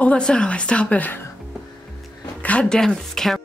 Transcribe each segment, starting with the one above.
Oh, that's not how I stop it. God damn it, this camera.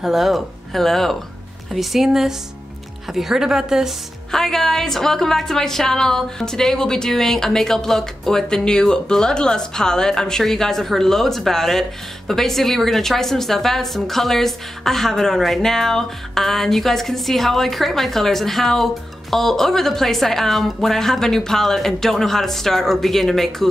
Hello, hello. Have you seen this? Have you heard about this? Hi guys, welcome back to my channel. Today we'll be doing a makeup look with the new Bloodlust palette. I'm sure you guys have heard loads about it, but basically we're gonna try some stuff out, some colors. I have it on right now, and you guys can see how I create my colors and how all over the place I am when I have a new palette and don't know how to start or begin to make cool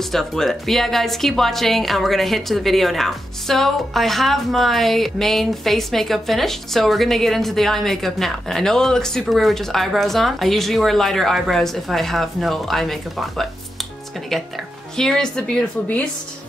stuff with it. But yeah guys, keep watching and we're gonna hit to the video now. So I have my main face makeup finished, so we're gonna get into the eye makeup now. And I know it looks super weird with just eyebrows on. I usually wear lighter eyebrows if I have no eye makeup on, but it's gonna get there. Here is the beautiful beast.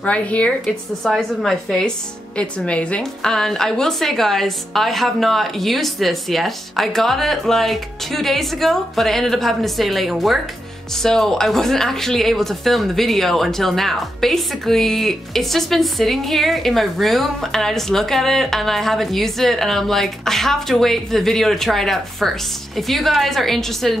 Right here, it's the size of my face. It's amazing. And I will say guys, I have not used this yet. I got it like two days ago, but I ended up having to stay late in work. So I wasn't actually able to film the video until now. Basically, it's just been sitting here in my room and I just look at it and I haven't used it and I'm like, I have to wait for the video to try it out first. If you guys are interested in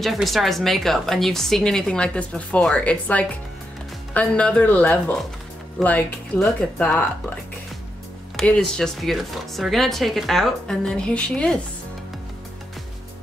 Jeffree Star's makeup and you've seen anything like this before, it's like another level. Like, look at that, like, it is just beautiful. So we're gonna take it out and then here she is.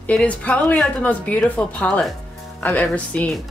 It is probably like the most beautiful palette I've ever seen.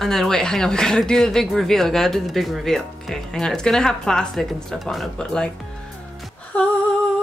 And then wait, hang on, we gotta do the big reveal. We gotta do the big reveal. Okay, hang on. It's gonna have plastic and stuff on it, but like, oh.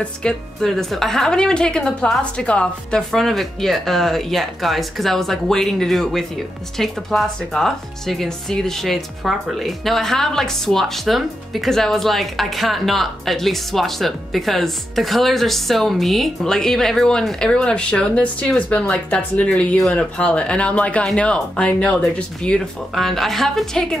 Let's get through this stuff. I haven't even taken the plastic off the front of it yet, uh, yet guys, because I was like waiting to do it with you. Let's take the plastic off so you can see the shades properly. Now I have like swatched them because I was like, I can't not at least swatch them because the colors are so me. Like even everyone, everyone I've shown this to has been like, that's literally you in a palette. And I'm like, I know, I know, they're just beautiful. And I haven't taken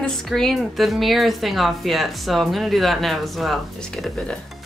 the screen, the mirror thing off yet, so I'm gonna do that now as well. Just get a bit of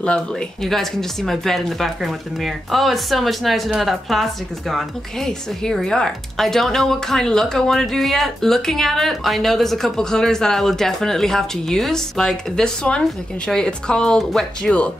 Lovely. You guys can just see my bed in the background with the mirror. Oh, it's so much nicer now that plastic is gone. Okay, so here we are. I don't know what kind of look I want to do yet. Looking at it, I know there's a couple colors that I will definitely have to use. Like this one, I can show you. It's called Wet Jewel.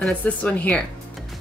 And it's this one here.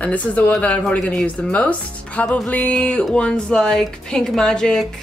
And this is the one that I'm probably gonna use the most. Probably ones like Pink Magic.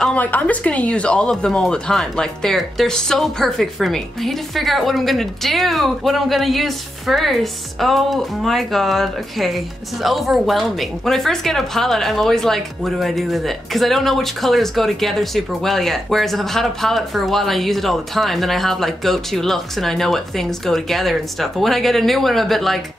Oh my, I'm just gonna use all of them all the time. Like they're, they're so perfect for me. I need to figure out what I'm gonna do, what I'm gonna use first. Oh my God, okay. This is overwhelming. When I first get a palette, I'm always like, what do I do with it? Because I don't know which colors go together super well yet. Whereas if I've had a palette for a while and I use it all the time, then I have like go-to looks and I know what things go together and stuff. But when I get a new one, I'm a bit like,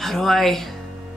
how do I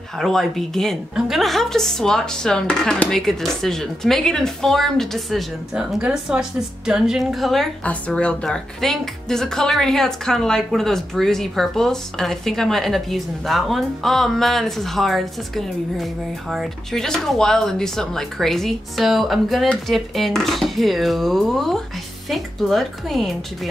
how do I begin? I'm gonna have to swatch some to kind of make a decision, to make an informed decision. So I'm gonna swatch this dungeon color. That's the real dark. I think there's a color in here that's kind of like one of those bruisey purples, and I think I might end up using that one. Oh man, this is hard. This is gonna be very, very hard. Should we just go wild and do something like crazy? So I'm gonna dip into, I think Blood Queen, to be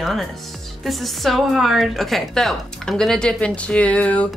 honest. This is so hard. Okay, so I'm gonna dip into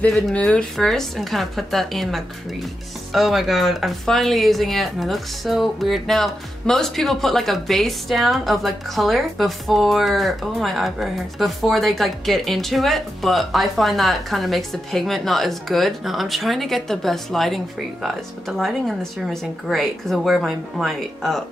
Vivid Mood first and kind of put that in my crease. Oh my god, I'm finally using it and it looks so weird. Now, most people put like a base down of like color before, oh my eyebrow hairs, before they like get into it, but I find that kind of makes the pigment not as good. Now, I'm trying to get the best lighting for you guys, but the lighting in this room isn't great because of where my, my uh,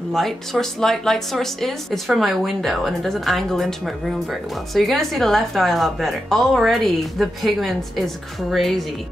light source light light source is it's from my window and it doesn't angle into my room very well. So you're gonna see the left eye a lot better. Already the pigment is crazy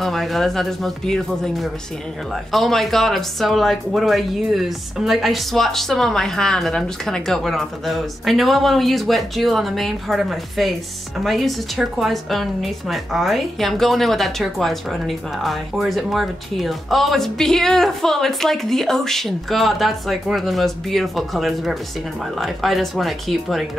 Oh my god, that's not the most beautiful thing you've ever seen in your life. Oh my god, I'm so like, what do I use? I'm like, I swatched some on my hand and I'm just kind of going off of those. I know I want to use wet jewel on the main part of my face. I might use this turquoise underneath my eye. Yeah, I'm going in with that turquoise for underneath my eye. Or is it more of a teal? Oh, it's beautiful. It's like the ocean. God, that's like one of the most beautiful colors I've ever seen in my life. I just want to keep putting it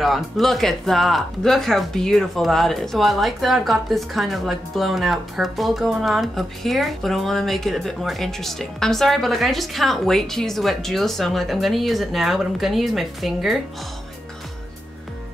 on. Look at that. Look how beautiful that is. So I like that I've got this kind of like blown out purple going on on up here, but I wanna make it a bit more interesting. I'm sorry, but like I just can't wait to use the wet jewel, so I'm like, I'm gonna use it now, but I'm gonna use my finger. Oh my God.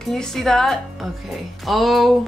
Can you see that? Okay. Oh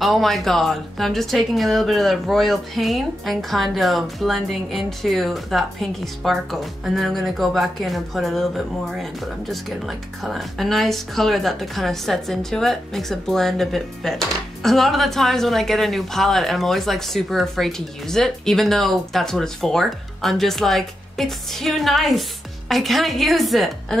Oh my god. I'm just taking a little bit of the Royal Pain and kind of blending into that pinky sparkle. And then I'm gonna go back in and put a little bit more in, but I'm just getting like a color, a nice color that the kind of sets into it, makes it blend a bit better. A lot of the times when I get a new palette, I'm always like super afraid to use it, even though that's what it's for. I'm just like, it's too nice. I can't use it. And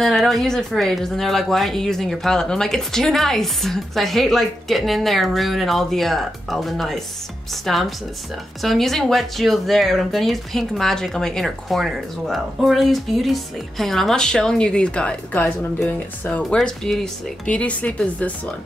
then I don't use it for ages and they're like, why aren't you using your palette? And I'm like, it's too nice. Cause I hate like getting in there and ruining all the, uh, all the nice stamps and stuff. So I'm using Wet Jewel there, but I'm gonna use Pink Magic on my inner corner as well. Or I'll use Beauty Sleep? Hang on, I'm not showing you these guys, guys when I'm doing it. So where's Beauty Sleep? Beauty Sleep is this one.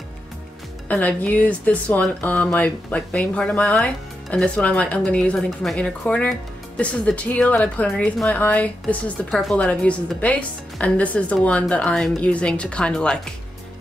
And I've used this one on my like main part of my eye. And this one I might, I'm gonna use I think for my inner corner. This is the teal that I put underneath my eye. This is the purple that I've used as the base. And this is the one that I'm using to kind of like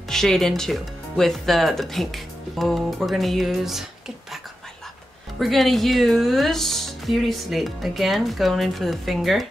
shade into with the, the pink. Oh, we're gonna use, get back on my lap. We're gonna use Beauty Sleep. Again, going in for the finger.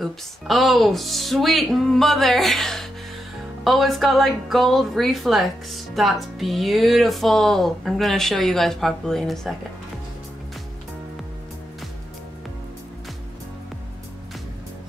Oops. Oh, sweet mother. Oh, it's got like gold reflex. That's beautiful. I'm gonna show you guys properly in a second.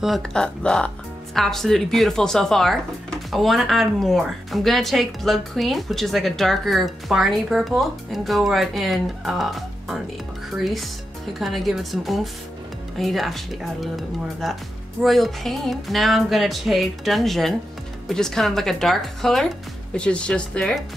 Look at that. It's absolutely beautiful so far. I want to add more. I'm gonna take Blood Queen, which is like a darker Barney purple, and go right in uh, on the crease to kind of give it some oomph. I need to actually add a little bit more of that. Royal Pain. Now I'm gonna take Dungeon, which is kind of like a dark color, which is just there.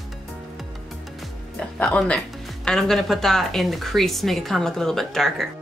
Yeah, that one there. And I'm gonna put that in the crease, to make it kind of look a little bit darker.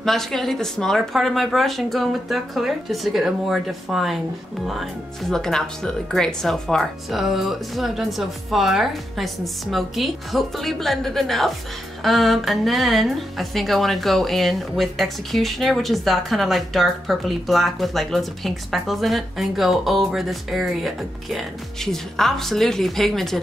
I'm actually gonna take the smaller part of my brush and go in with that color just to get a more defined line. This is looking absolutely great so far. So this is what I've done so far. Nice and smoky. Hopefully blended enough. Um, and then I think I want to go in with Executioner, which is that kind of like dark purpley black with like loads of pink speckles in it, and go over this area again. She's absolutely pigmented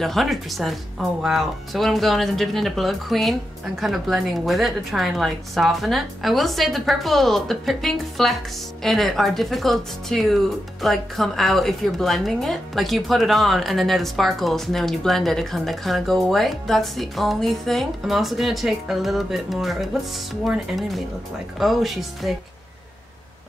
100%. Oh wow. So what I'm going is I'm dipping into Blood Queen and kind of blending with it to try and like soften it. I will say the purple, the pink flecks in it are difficult to like come out if you're blending it. Like you put it on and then they're the sparkles and then when you blend it, it kind of, kind of go away. That's the only thing. I'm also gonna gonna take a little bit more. What's Sworn Enemy look like? Oh, she's thick.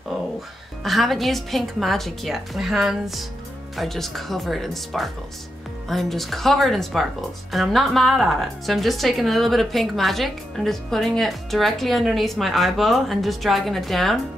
Oh. I haven't used Pink Magic yet. My hands are just covered in sparkles. I'm just covered in sparkles and I'm not mad at it. So I'm just taking a little bit of Pink Magic and just putting it directly underneath my eyeball and just dragging it down.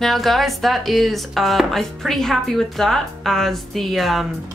Now guys, that is, um, I'm pretty happy with that as the um,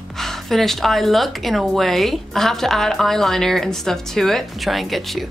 finished eye look in a way. I have to add eyeliner and stuff to it. Try and get you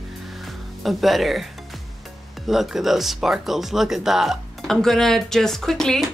a better look at those sparkles. Look at that. I'm gonna just quickly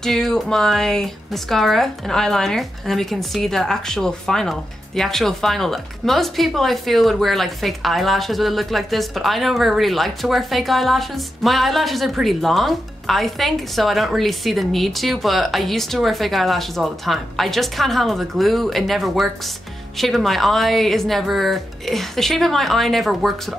do my mascara and eyeliner and then we can see the actual final the actual final look. Most people I feel would wear like fake eyelashes with a look like this, but I never really like to wear fake eyelashes. My eyelashes are pretty long, I think, so I don't really see the need to, but I used to wear fake eyelashes all the time. I just can't handle the glue, it never works. Shape of my eye is never, eh, the shape of my eye never works with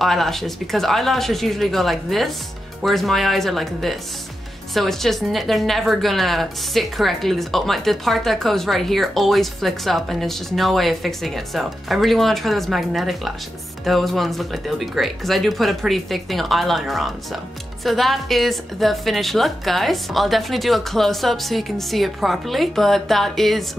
eyelashes because eyelashes usually go like this, whereas my eyes are like this. So it's just, ne they're never gonna sit correctly. This, oh, my, the part that goes right here always flicks up and there's just no way of fixing it. So I really wanna try those magnetic lashes. Those ones look like they'll be great because I do put a pretty thick thing of eyeliner on, so. So that is the finished look, guys. I'll definitely do a close-up so you can see it properly, but that is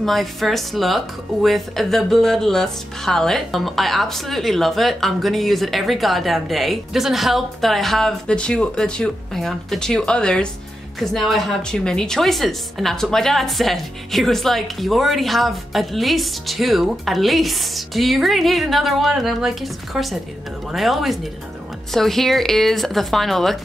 my first look with the Bloodlust palette. Um, I absolutely love it. I'm gonna use it every goddamn day. It doesn't help that I have the two, the two, hang on, the two others because now I have too many choices. And that's what my dad said. He was like, you already have at least two, at least. Do you really need another one? And I'm like, yes, of course I need another one. I always need another one. So here is the final look,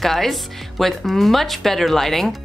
guys, with much better lighting.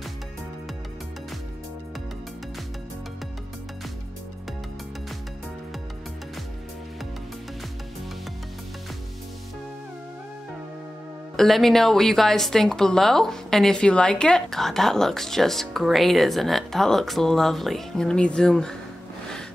Let me know what you guys think below and if you like it. God, that looks just great, isn't it? That looks lovely. Let me zoom.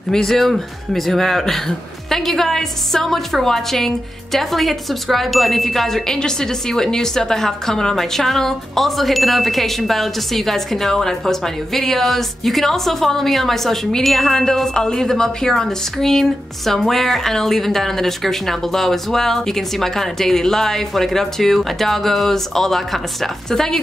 Let me zoom. Let me zoom out. thank you guys so much for watching. Definitely hit the subscribe button if you guys are interested to see what new stuff I have coming on my channel. Also hit the notification bell just so you guys can know when I post my new videos. You can also follow me on my social media handles. I'll leave them up here on the screen somewhere and I'll leave them down in the description down below as well. You can see my kind of daily life, what I get up to, my doggos, all that kind of stuff. So thank you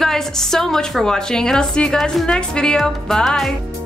guys so much for watching and I'll see you guys in the next video. Bye!